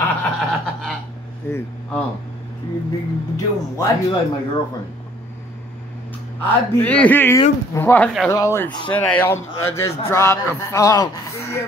Hey, Oh, You'd be doing what? you like my girlfriend? I'd be. you fucking holy shit! I, almost, just dropped the phone.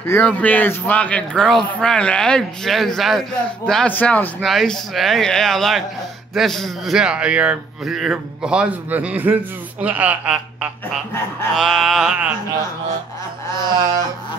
You be his fucking girlfriend, eh? Jeez, that, that sounds nice, eh? Yeah, like this is yeah, your your husband.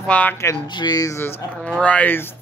fucking Jesus Christ!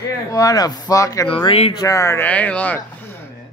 Here, What a fucking retard, eh? Look,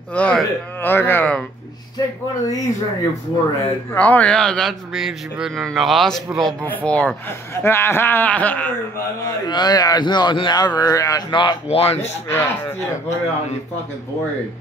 look, look at him. stick one of these on your forehead. Oh yeah, that means you've been in the hospital before. Never in my life. yeah, no, never, uh, not once. Asked you to put it on your fucking forehead.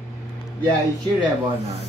Yeah, you should have one on.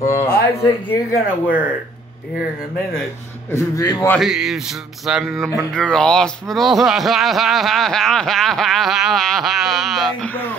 Uh, I think you're gonna wear it here in a minute. why you should send them into the hospital? Bang, bang, boom.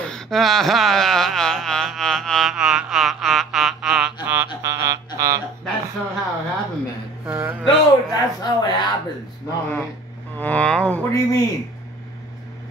That's not how it happened, man. No, that's how it happens. No, man. Oh. What do you mean?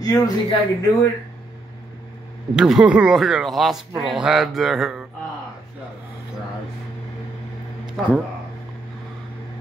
You don't think I can do it? Look at the hospital head there. Ah, shut up. Fuck off.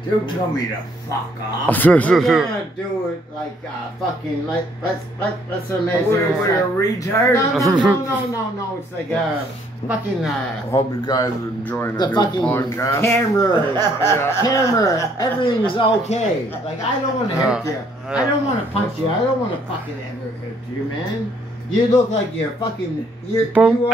Don't tell me to fuck off. We're gonna do it like uh, fucking like let's let let's imagine. We're, we're a like- retard. no, no, no, no, no, no. It's like a fucking uh, Hope you guys are enjoying the the new fucking podcast. camera, Yeah. camera. Everything's okay. Like I don't want to hurt Uh, you. I don't want to punch you. I don't want to fucking ever hurt you, man. You look like you're fucking. You're, Boom, you are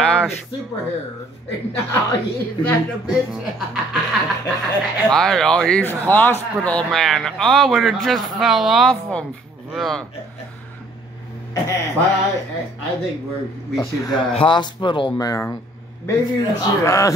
Ash. the superhero right now. You son of a bitch. I know, he's hospital man. Oh, and it just fell off him. Yeah. But I, I, I think we're we should uh, Hospital man. maybe we should. Uh,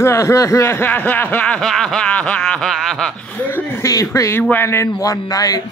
he, he went in one night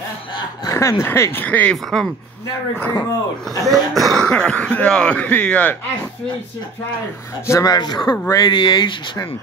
and they gave him Never came out. no, he got Actually, should try. some extra radiation,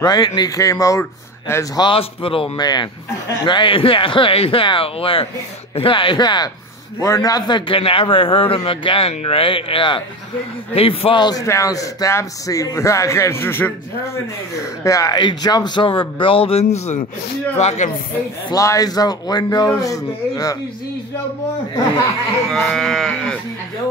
right? And he came out as hospital man, right? Yeah, yeah, where, yeah, yeah, where nothing can ever hurt him again, right? Yeah, he falls down steps. He, Terminator. yeah, he jumps over buildings and fucking flies out windows. And, uh, the HQZs no more? DC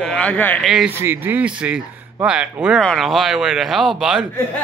I got ACDC. What? We're on a highway to hell, bud. Look at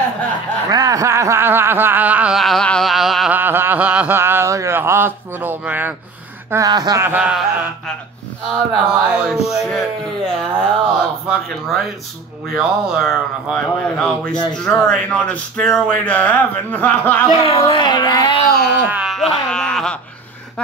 the hospital, man. On Holy highway shit. to hell. fucking right. We all are on a highway to hell. We Holy sure ain't on a stairway to heaven. Stairway to hell. Oh,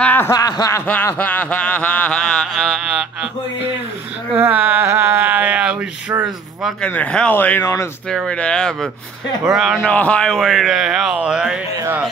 yeah, sir. yeah, we sure as fucking hell ain't on a stairway to heaven. We're on the highway to hell, right? Yeah.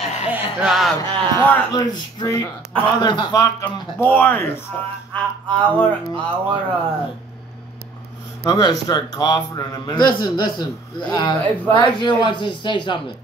yeah. Portland Street, motherfucking boys. I, I, I want I want I'm gonna start coughing in a minute. Listen, listen. Uh, If I- Roger wants to say something.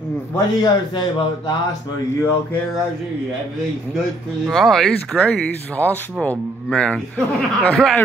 What do you got to say about the hospital? You okay, Roger? You everything's good for this? Oh, he's great. He's a hospital man. yeah,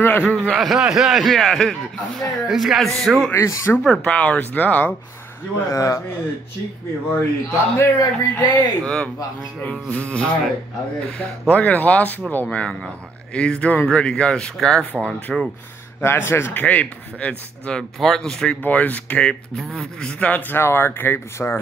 he's got su- he's superpowers now. You want to Uh, punch me in the cheek before you I'm there every day. Fuck's. Alright, okay. Look at hospital man though. He's doing good. He got a scarf on too. That's his cape. It's the Portland Street Boys cape. That's how our capes are.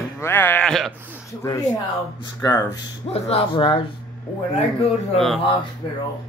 Anyhow, scarves. What's up, Raj? when I go to the Uh. hospital,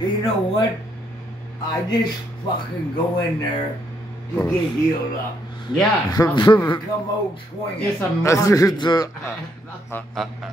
you know what? I just fucking go in there to get healed up. Yeah. Come out swinging. Get some morphine. just,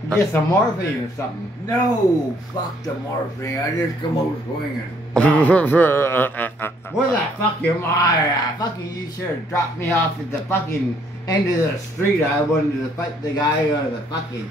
Get some morphine or something. No, fuck the morphine. I just come out swinging. Where the fuck am I? Fucking, you should have dropped me off at the fucking end of the street. I wanted to fight the guy or the fucking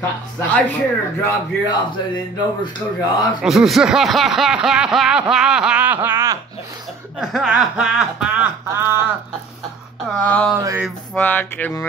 cocksucker. I should have dropped you off at the Nova Scotia Hospital. Holy fucking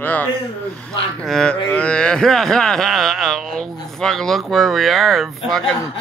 yeah. Yeah. This is fucking Uh, oh, fucking look where we are. Fucking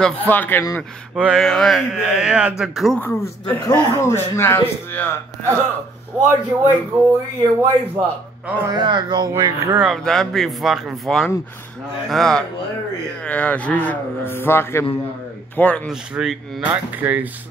the fucking yeah, the cuckoo's the cuckoo's nest. Yeah. Uh, Why don't you wait, go eat your wife up? Oh yeah, go wake her up. That'd be fucking fun. Yeah. Hilarious. Yeah, she's fucking Portland Street nutcase.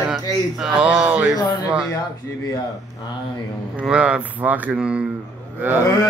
Another Portland Street nutcase. Holy she wanted to fuck. be up, she'd be up. I ain't gonna. Yeah, fucking. yeah.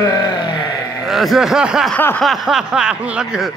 look at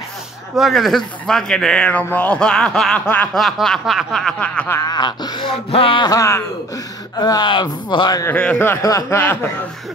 look at this fucking animal. What breed are you? ah, fuck.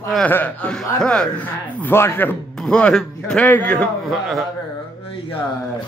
A leopard. fucking boy, pig. We got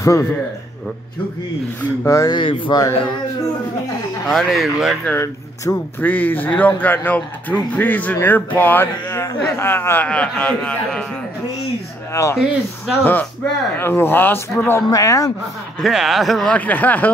yeah, I need peas. I need liquor, two peas. You don't got no two peas in your pod. Two peas. Oh. He's so Uh, smart. Uh, hospital man? Yeah, look at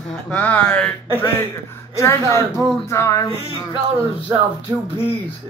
Alright, take, take your poo time. He called himself two peas.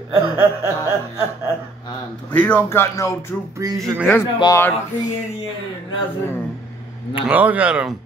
He don't got no two peas in his got no bod. Walking Indian or nothing. no. Look at him.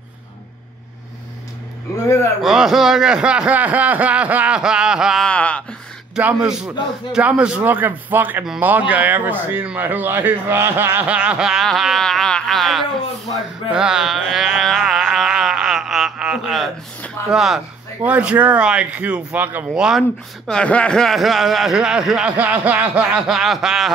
Look at that. Look ring. at dumbest, dumbest looking fucking mug I ever Popcorn. seen in my life. I don't look much ah, better. What's your IQ? Fucking one?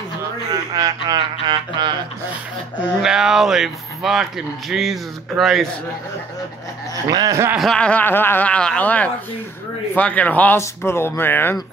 I brought these. I brought these three. Nelly, fucking Jesus Christ. I brought these three. fucking hospital man.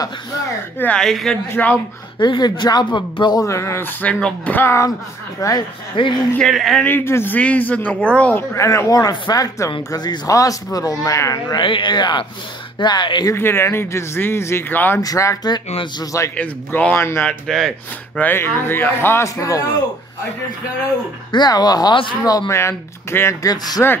yeah, he can jump. He can jump a building in a single bound, right? He can get any disease in the world, and it won't affect him because he's hospital man, right? Yeah. Yeah, he get any disease, he contract it, and it's just like it's gone that day, right? I, I a hospital. I just got out. Yeah, well, hospital man can't get sick.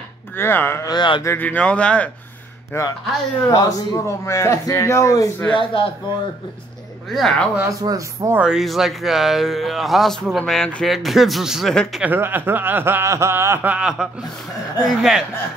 Yeah, yeah. Did you know that? Yeah. I don't know. Hospital man That's can't know get sick. you had that for. Yeah, well, that's what it's for. He's like uh, a hospital man can't get sick. he get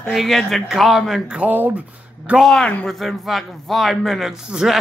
he get the common cold gone within fucking five minutes. Boom! Boom!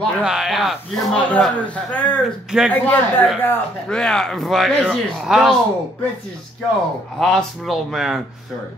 Yeah, yeah. You Fall mother. down the stairs Get- and get back up. Yeah, but Bitches hos- go! Bitches go! hospital man. Sorry.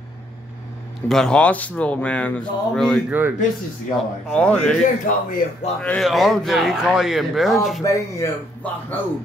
But hospital man is really me good. Bitches go. Oh, you did he, can't call me a fucking hey, oh, bitch. did he call you a I'll bitch? bang you fuck out.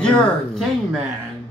You're a mm. king man.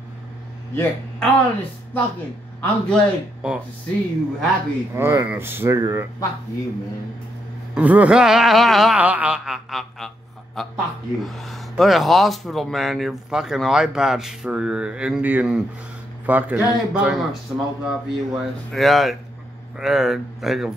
You're honest fucking. I'm glad Oh. to see you happy. I had a cigarette. Fuck you, man. Fuck you. Look at hospital man, your fucking eye patch for your Indian fucking Can I bum a smoke off you, Wes? Yeah, there, take a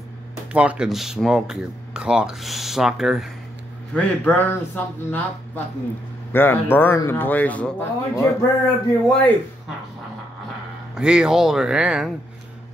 fucking smoke, you cocksucker. Can you burn something up? Fucking. Yeah, Try to burn burn the place up. Why don't you burn up your wife? He hold her hand.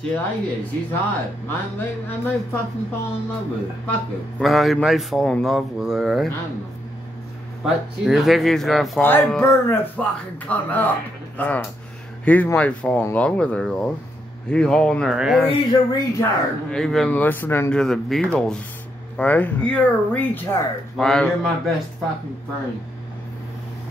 she like it. She's hot. I may, I may fucking fall in love with her. Fuck her. Well, he may fall in love with her, I eh? don't know. But she's You not- think he's gonna fall I'd in love? burn that fucking cunt up. Ah, he might fall in love with her, though. He holding her hand. Well, hand. he's a retard. He been listening to the Beatles, right? You're a retard. Well, I- you're my best fucking friend.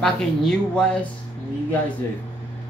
Fucking you, Wes. You guys are.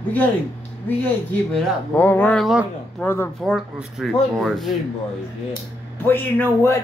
We gotta. We gotta keep it up. Well, We we're gotta- look, you know, we're the Portland Street Portland boys. Street boys, yeah. But you know what,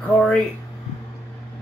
Corey?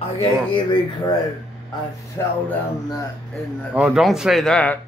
I gotta What? give you credit. I fell down that in the. Oh, don't say that.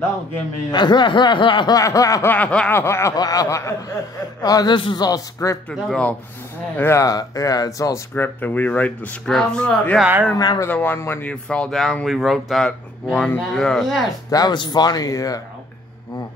Don't give me that. oh, this is all scripted, though. Hey, Yeah, yeah, it's all scripted. We write the scripts. I'm not Yeah, I remember the one when you fell down. We wrote that one. nah, Yeah, yes, that was funny. Yeah. bro. Oh.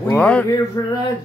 Were What? you here for that?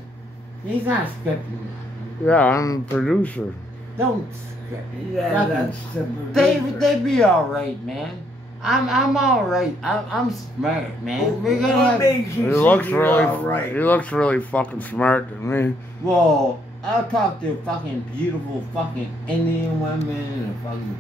He's not scripting nothing. Yeah, I'm a producer. Don't script. Yeah, Nothing. that's the They producer. they be all right, man. I'm I'm all right. I'm I'm smart, man. We're gonna What have. makes He you think looks you're really, all right? he looks really fucking smart to me. Well, I'll talk to fucking beautiful fucking Indian women and fucking.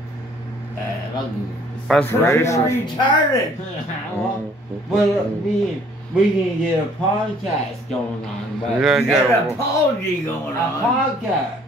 That's You're racist. retarded. well, well, we we can get a podcast going on, but Yeah, You yeah. got an apology going a on. podcast.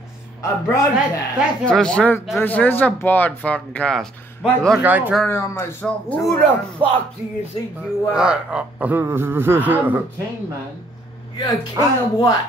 A That, broadcast. that's a This wa- is that's this is a wa- bod fucking cast. But Look, you I know, turn it on myself too. Who the I'm- fuck do you think you are? I'm a Uh, king, man. You're a king of what?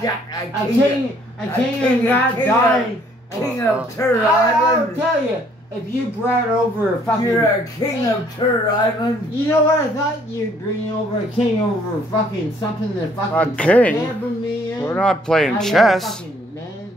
Jack, a A king, king, a a king, king- is not king of- dying. king Uh, of Turtle I, I'll Island. tell you, if you brought over a fucking. You're a king of Turtle Island. You know what I thought you'd bring over a king over fucking something that fucking A king? me in. We're not playing I chess. Fucking, man.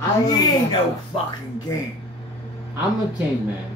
I You ain't no fucking king. I'm a king, man.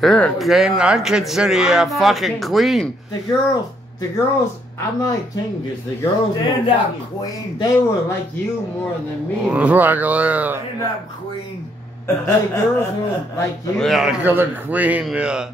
Here, Oh, king, yeah. I consider you a I'm not fucking king. queen. The girls, the girls. I'm not a king because the girls Stand were up, fucking. queen. They were like you more than me. man. Like, Stand up, queen. The girls were like you. yeah, because the queen, yeah.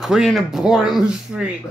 Queen of Portland Street.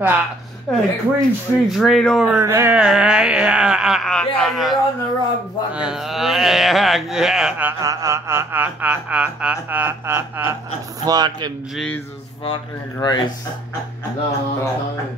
Ah, hey, Queen Street's right over there, right? Yeah, ah, ah, Yeah, ah, you're on the wrong fucking Uh, street. yeah, yeah. fucking Jesus fucking Christ. No,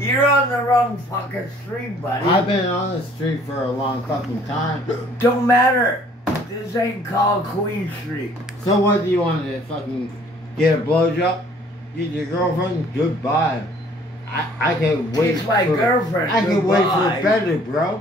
you. You're on the wrong fucking street, buddy. I've been on the street for a long fucking time. Don't matter. This ain't called Queen Street. So what do you want to fucking get a blowjob? Get your girlfriend? Goodbye. I I can wait. Kiss my for, girlfriend. I can wait for better, bro.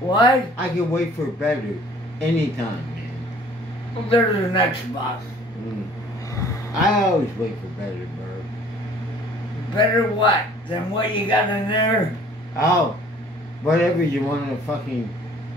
What? I can wait for better anytime, man. Well, there's an Xbox. Mm. I always wait for better, bro. Better what? Than what you got in there? Oh, whatever you want to fucking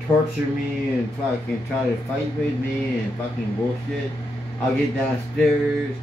torture me and fucking try to fight with me and fucking bullshit. I'll get downstairs,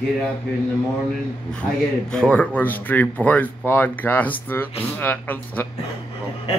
get up in the morning. I get it better. Portland bro. Street Boys podcast. You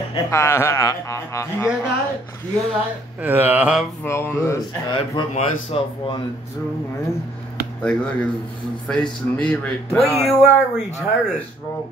get that? You get that? Yeah, I'm filming this. I put myself on it too, man. Like, look, it's facing me right now. Well, you are I retarded. smoke.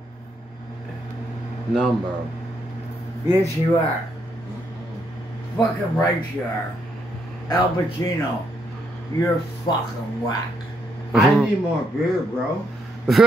No, bro. Yes, you are. Fucking right you are. Al Pacino, you're fucking whack. I mhm. need more beer, bro. Looks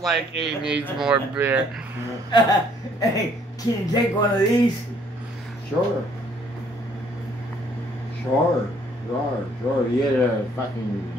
like he needs more beer. hey, can you take one of these? Sure. Sure. Sure. Sure. You get a fucking.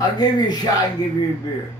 I'll give you a shot and give you a beer.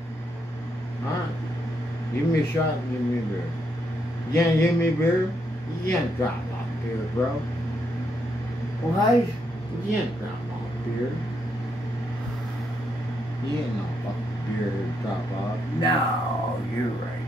Alright. Give me a shot and give me a beer. You can't give me a beer? You can't drop off beer, bro. What? You can't drop off beer. You ain't no fucking beer to drop off. No, you're right.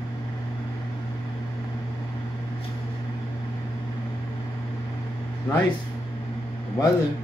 Nice weather.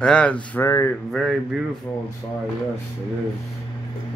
Yeah, it's very, very beautiful inside. Yes, it is.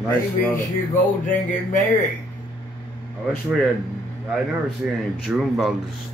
Nice Maybe you weather. should go and get married. I wish we had. I never seen any June bugs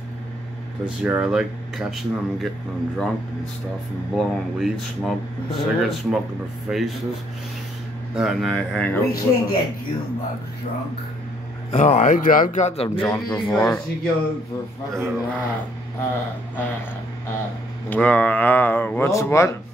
this year. I like catching them and getting them drunk and stuff and blowing weed smoke, and cigarette smoke in their faces. And I hang out We with can't them. get June bugs drunk. Oh, I, I've got them drunk Maybe you before. guys should go for fucking uh uh uh uh. Well, uh, what's glow what? bugs.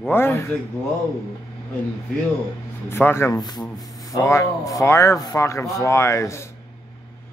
What? Ones that glow in the fields. Fucking f- fly, Oh, fire uh, fucking fire- flies.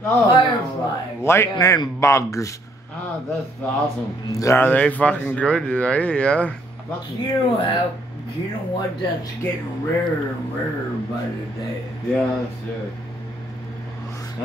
Oh, Firefly. Lightning bugs. Ah, that's awesome. Are they fucking good? They, yeah. You know how, you know what? That's getting rarer and rarer by the day. Yeah, sure.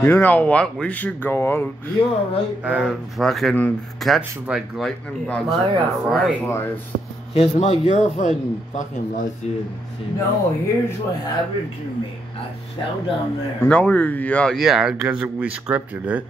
You know what? We should go out You're alright, bro. and fucking catch like lightning bugs Am fireflies. or alright? fireflies. Cause my girlfriend fucking loves you. No, here's what happened to me. I fell down there. No, we- uh, yeah, because we scripted it.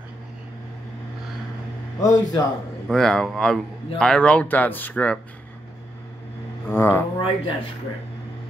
Oh, he's alright. Yeah, I, No. I wrote that script. Uh, Don't write that script.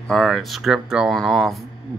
All right, script going off.